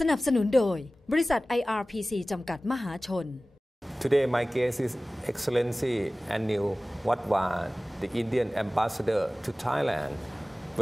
สนับสนุนโดย บริษัท IRPC จำกัดมหาชน Today, my guest is Excellency Anil Wadwan, the Indian ambassador to Thailand.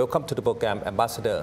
Welcome to the program, Ambassador.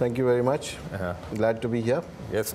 Thank you very much. Uh-huh. Glad to be here. Yes.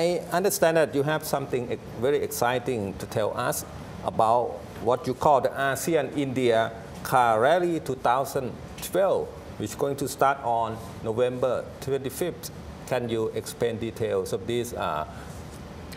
I understand that you have something ex- very exciting to tell us about what you call the ASEAN India Car Rally 2012, which is going to start on November 25th. Can you explain details of this uh,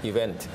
event?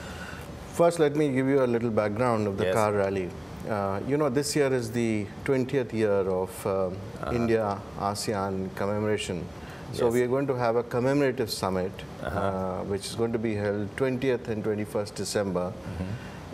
First, let me give you a little background of the Yes. car rally. Uh, you know, this year is the 20th year of um, India ASEAN commemoration. So, Yes. we are going to have a commemorative summit, uh, which is going to be held 20th and 21st December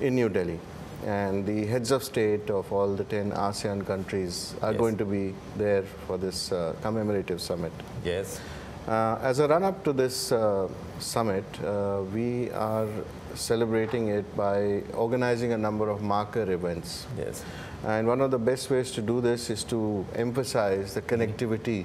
in New Delhi. And the heads of state of all the 10 ASEAN countries are Yes. going to be there for this uh, commemorative summit. Yes. Uh, as a run up to this uh, summit, uh, we are celebrating it by organizing a number of marker events. Yes. And one of the best ways to do this is to emphasize the connectivity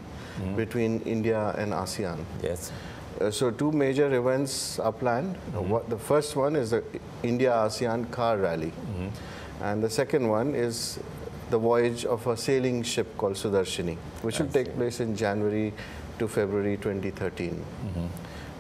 between India and ASEAN. Yes. Uh, so, two major events are planned. Uh, what, the first one is the India ASEAN car rally, and the second one is the voyage of a sailing ship called Sudarshini, which will take place in January to February 2013. on,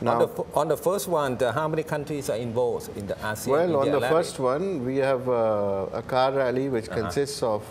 Now, the, on the first one, the, how many countries are involved in the ASEAN well, on the rally? first one, we have uh, a car rally which consists of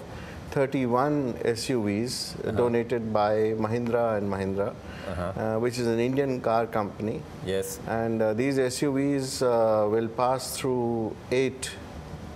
31 SUVs uh, donated by Mahindra and Mahindra, uh, which is an Indian car company. Yes. And uh, these SUVs uh, will pass through eight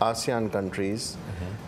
ASEAN countries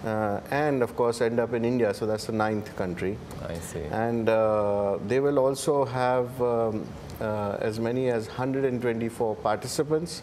uh, and, of course, end up in India. So that's the ninth country. I see. And uh, they will also have um, uh, as many as 124 participants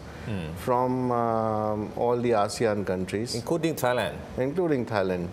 from um, all the ASEAN countries Including Thailand. including Thailand.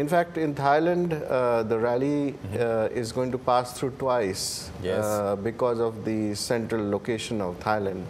In fact, in Thailand, uh, the rally uh, is going to pass through twice Yes. uh, because of the central location of Thailand.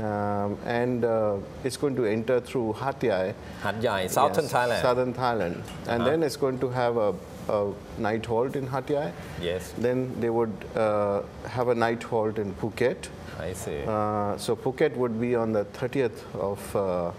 Um, and uh, it's going to enter through Hat Yai, Hat Yai, southern yes, Thailand. Southern Thailand. And then it's going to have a, a night halt in Hat Yai. Yes, Then they would uh, have a night halt in Phuket. I see. Uh, so Phuket would be on the 30th of, uh,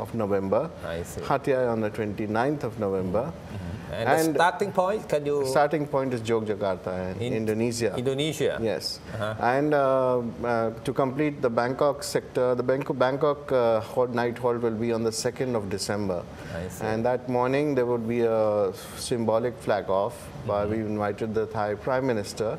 of November. I see. Hat Yai on the 29th of November. and, the and- starting point, can you? Starting point is Jogjakarta in, In- Indonesia. Indonesia. Yes. Uh-huh. And uh, uh, to complete the Bangkok sector, the Bangkok, Bangkok uh, night halt will be on the 2nd of December. I see. And that morning there would be a symbolic flag off. Uh, we invited the Thai Prime Minister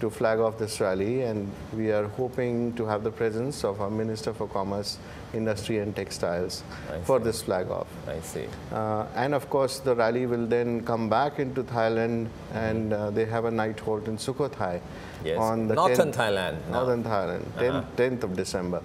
to flag off this rally, and we are hoping to have the presence of our Minister for Commerce, Industry and Textiles I for see. this flag off. I see. Uh, and of course, the rally will then come back into Thailand, and uh, they have a night halt in Sukhothai Yes. on the Northern 10th Thailand. Northern Thailand, 10th, 10th of December.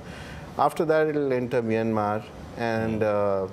After that, it will enter Myanmar, and uh,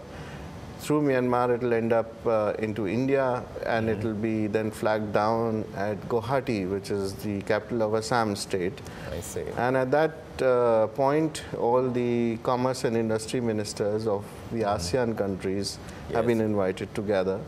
through Myanmar, it will end up uh, into India, and it will be then flagged down at Guwahati, which is the capital of Assam state. I see. And at that uh, point, all the commerce and industry ministers of the ASEAN countries have been invited together,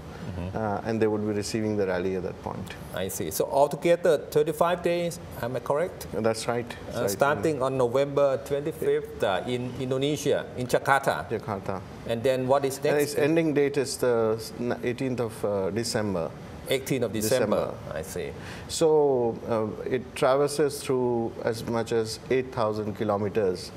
uh, and they would be receiving the rally at that point. I see. So altogether, 35 days, am I correct? That's right. That's Uh, right. starting on November 25th uh, in Indonesia, in Jakarta. Jakarta. And then what is And its ending date is the 18th of uh, December. 18th of December. December. I see. So uh, it traverses through as much as 8,000 kilometers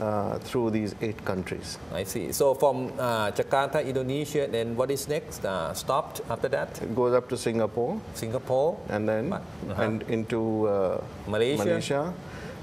uh, through these eight countries. I see. So from uh, Jakarta, Indonesia, then what is next? Uh, stopped after that? It goes up to Singapore Singapore, and then Uh-huh. and into uh, Malaysia, Malaysia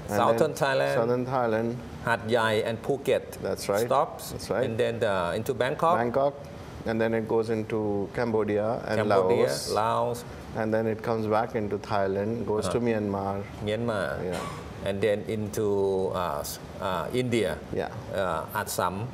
and Southern Thailand. Southern Thailand, Hat Yai, and Phuket. That's right. Stops. That's right. And then uh, into Bangkok, Bangkok, and then it goes into Cambodia and Cambodia, Laos, Laos, and then it comes back into Thailand, goes to Myanmar. Myanmar, Yeah. and then into uh, uh, India, Yeah. uh, Assam,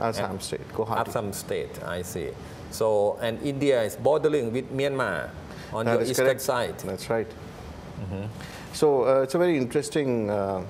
Assam state, Guwahati. Assam state. I see. So and India is bordering with Myanmar on That your eastern correct. side. That's right. So uh, it's a very interesting uh,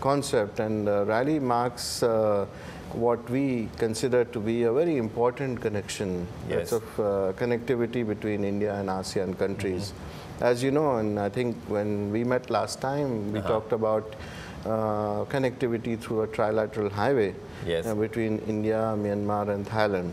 concept, and uh, rally marks uh, what we consider to be a very important connection Yes. that's of uh, connectivity between India and ASEAN countries. As you know, and I think when we met last time, we talked about uh, connectivity through a trilateral highway Yes. uh, between India, Myanmar, and Thailand.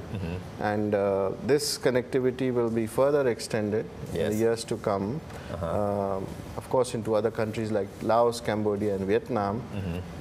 And uh, this connectivity will be further extended in the years to come. Um, of course, into other countries like Laos, Cambodia, and Vietnam.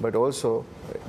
But also,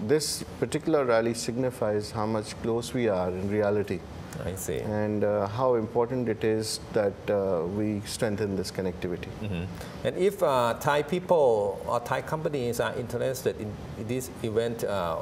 this particular rally signifies how much close we are in reality I see. and uh, how important it is that uh, we strengthen this connectivity. Mhm. And if uh, Thai people or Thai companies are interested in, this event, uh,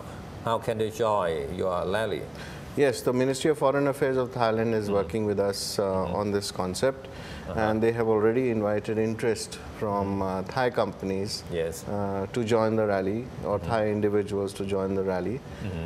how can they join your rally? Yes, the Ministry of Foreign Affairs of Thailand is working with us uh, on this concept, and they have already invited interest from uh, Thai companies Yes. uh, to join the rally or Thai individuals to join the rally,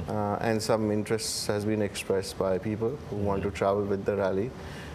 uh, and some interest has been expressed by people who want to travel with the rally.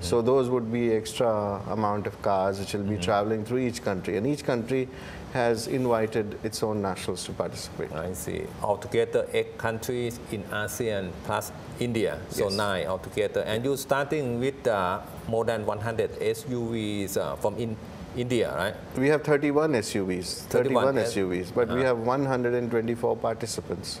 So those would be extra amount of cars which will be traveling through each country, and each country has invited its own nationals to participate. I see. Altogether, eight countries in ASEAN plus India, so Yes. nine altogether. And you're starting with uh, more than 100 SUVs uh, from in India, right? We have 31 SUVs, 31, 31. SUVs, but we have 124 participants.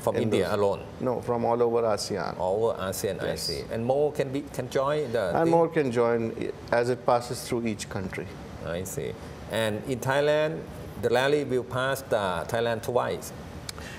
From in India those. alone, No, from all over ASEAN. all over ASEAN, I see. And more can be can join the. And thing? more can join as it passes through each country. I see. And in Thailand, the rally will pass the Thailand twice.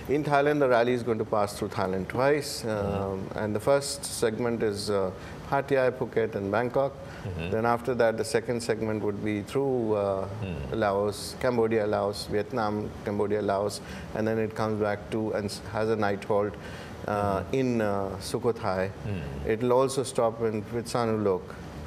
In Thailand, the rally is going to pass through Thailand twice, um, and the first segment is uh, Hatia, Phuket, and Bangkok. Then after that, the second segment would be through uh, Laos, Cambodia, Laos, Vietnam, Cambodia, Laos, and then it comes back to and has a night halt uh, in uh, Sukhothai. It will also stop in Phitsanulok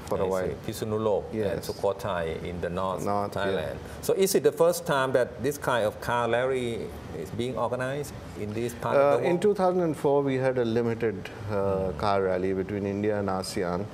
for a I while. see. Pisunulok and Yes. Sukhothai in the north, North, yeah. Thailand. So is it the first time that this kind of car rally is being organized in this part Uh, of the in world? 2004, we had a limited uh, car rally between India and ASEAN,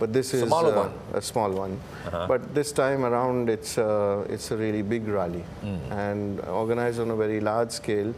but this is uh, one. a small one. But this time around, it's uh, it's a really big rally and organized on a very large scale.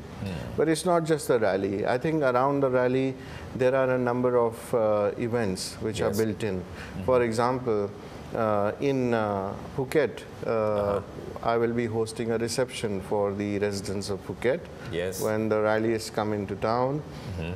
But it's not just the rally. I think around the rally, there are a number of uh, events which are built in. For example. Uh, in uh, Phuket, uh, I will be hosting a reception for the residents of Phuket Yes. when the rally is coming to town,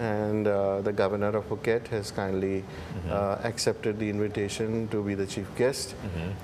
and uh, the governor of Phuket has kindly uh, accepted the invitation to be the chief guest.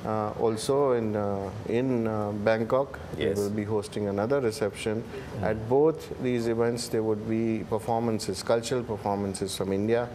Uh, also in uh, in uh, Bangkok, Yes. we will be hosting another reception. At both these events, there would be performances, cultural performances from India,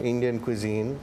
Indian cuisine.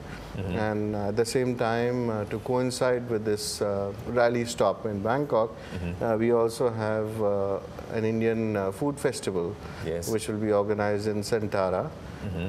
And uh, at the same time, uh, to coincide with this uh, rally stop in Bangkok, uh, we also have uh, an Indian uh, food festival, Yes. which will be organized in Santara,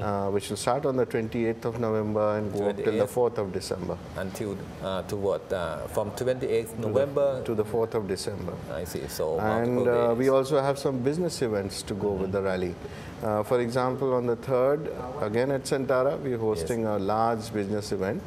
uh, which will start on the 28th of November and go up till the 4th of December. Until uh, toward uh, from 28th November. To the 4th of December. I see. So And uh, we also have some business events to go with the rally. Uh, for example, on the 3rd, again at Santara, we're hosting a large business event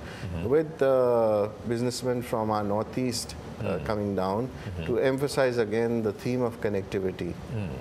with uh, businessmen from our northeast uh, coming down to emphasize again the theme of connectivity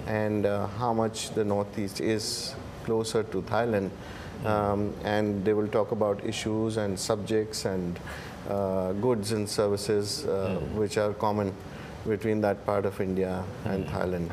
and uh, how much the northeast is closer to Thailand. Um, and they will talk about issues and subjects and uh, goods and services uh, which are common between that part of India and Thailand.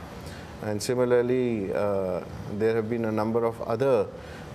And similarly, uh, there have been a number of other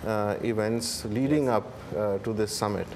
uh, events leading up uh, to this summit.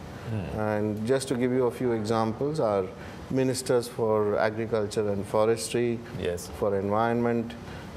And just to give you a few examples, our ministers for agriculture and forestry, Yes. for environment,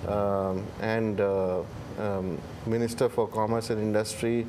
um, and uh, um, minister for commerce and industry,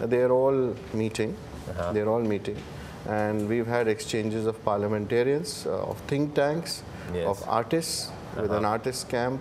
they are all meeting. Uh-huh. They're all meeting. And we've had exchanges of parliamentarians, uh, of think tanks, Yes. of artists with an artist camp,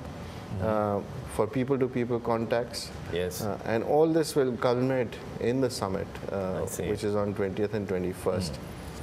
uh, for people-to-people contacts. Yes. Uh, and all this will culminate in the summit, uh, which is on 20th and 21st.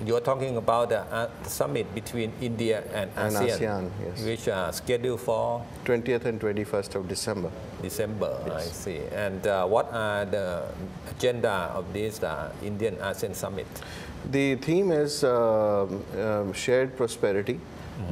You are talking about the uh, summit between India and And ASEAN, ASEAN, yes. which are scheduled for 20th and 21st of December. December. I see. And uh, what are the agenda of this uh, Indian ASEAN summit? The theme is um, um, shared prosperity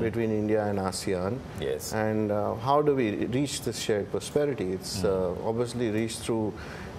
between India and ASEAN. Yes. And uh, how do we reach this shared prosperity? It's uh, obviously reached through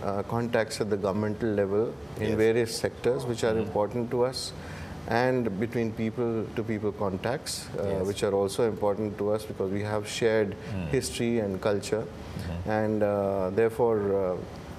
uh, contacts at the governmental level in Yes. various sectors which are important to us and between people to people contacts uh, Yes. which are also important to us because we have shared history and culture. And uh, therefore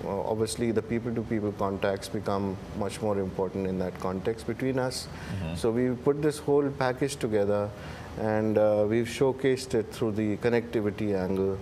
uh, obviously the people to people contacts become much more important in that context between us. So we put this whole package together and uh, we've showcased it through the connectivity angle.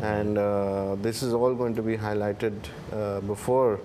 And uh, this is all going to be highlighted uh, before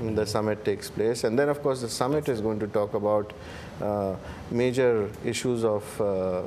the summit takes place. And then, of course, the summit is going to talk about major issues of, uh,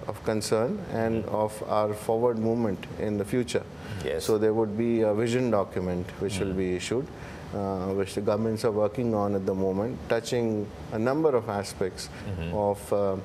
of concern and of our forward movement in the future. Yes. So there would be a vision document which will be issued, uh, which the governments are working on at the moment, touching a number of aspects of uh,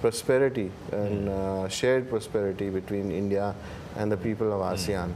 prosperity and uh, shared prosperity between India and the people of ASEAN.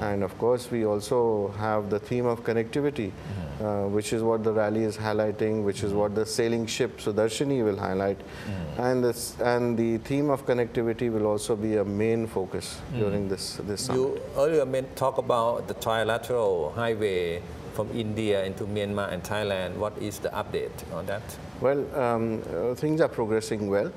And of course, we also have the theme of connectivity, mm-hmm. uh, which is what the rally is highlighting, which is mm-hmm. what the sailing ship Sudarshini will highlight. Mm-hmm. And, this, and the theme of connectivity will also be a main focus during this, this summit. You earlier meant talk about the trilateral highway from India into Myanmar and Thailand. What is the update on that? Well, um, uh, things are progressing well.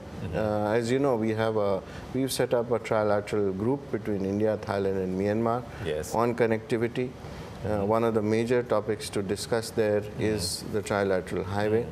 Uh, as you know, we have a we've set up a trilateral group between India, Thailand, and Myanmar Yes. on connectivity. Uh, one of the major topics to discuss there is the trilateral highway.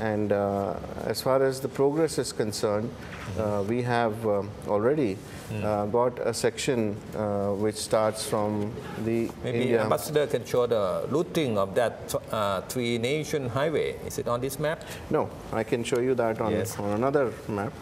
And uh, as far as the progress is concerned, uh, we have um, already uh, got a section uh, which starts from the Maybe India. Ambassador can show the routing of that uh, three nation highway. Is it on this map? No, I can show you that on, Yes. on another map,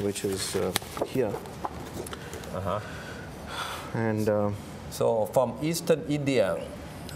which is uh, here. Uh-huh. And uh, So from eastern India.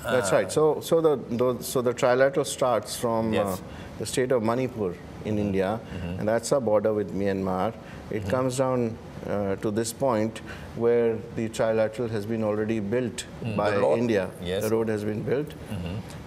that's right. So, so the, the so the trilateral starts from Yes. The state of Manipur in India, and that's our border with Myanmar. It comes down uh, to this point where the trilateral has been already built by Mm, road. India. Yes. The road has been built.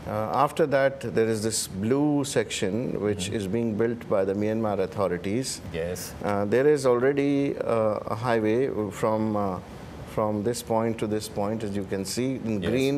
Uh, after that, there is this blue section which Mm-hmm. is being built by the Myanmar authorities. Yes. Uh, there is already uh, a highway from uh, from this point to this point, as you can see in Yes. green,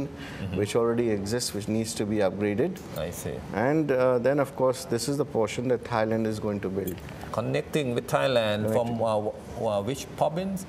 which already exists, which needs to be upgraded. I see. And uh, then, of course, this is the portion that Thailand is going to build. Connecting with Thailand from uh, uh, which province?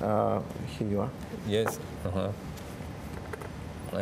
Uh, here you are. Yes. Uh-huh.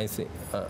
I see. Uh,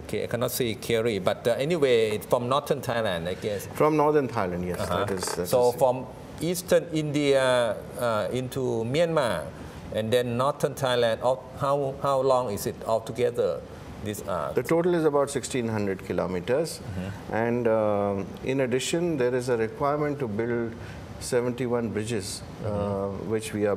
okay, I cannot see clearly, but uh, anyway, it's from northern Thailand, I guess. From northern Thailand, yes. Uh-huh. That is, that so is- from eastern India uh, into Myanmar, and then northern Thailand. How how long is it altogether? This uh, The total is about 1600 kilometers. Mm-hmm. And um, in addition, there is a requirement to build 71 bridges, uh, which we are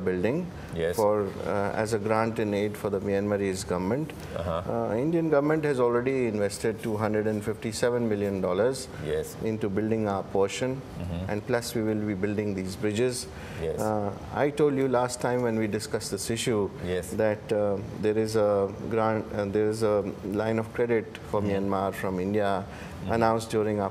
building. Yes. for uh, as a grant in aid for the Myanmarese government. Uh-huh. Uh, Indian government has already invested 257 million dollars Yes. into building our portion, and plus we will be building these bridges. Yes. Uh, I told you last time when we discussed this issue Yes. that uh, there is a grant, uh, there is a line of credit for Myanmar from India Mm-hmm. announced during our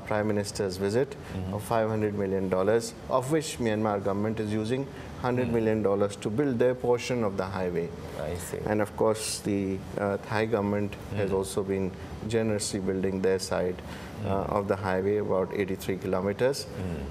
Prime Minister's visit mm-hmm. of 500 million dollars, of which Myanmar government is using 100 mm-hmm. million dollars to build their portion of the highway. I see. And of course, the uh, Thai government has also been generously building their side uh, of the highway, about 83 kilometers.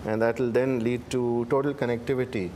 And that will then lead to total connectivity,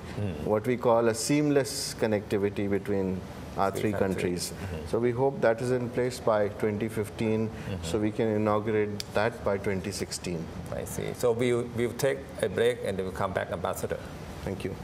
what we call a seamless connectivity between our Three three countries. countries. Mm-hmm. So we hope that is in place by 2015, mm-hmm. so we can inaugurate that by 2016. I see. So we'll, we'll take a break and then we'll come back, Ambassador. Thank you.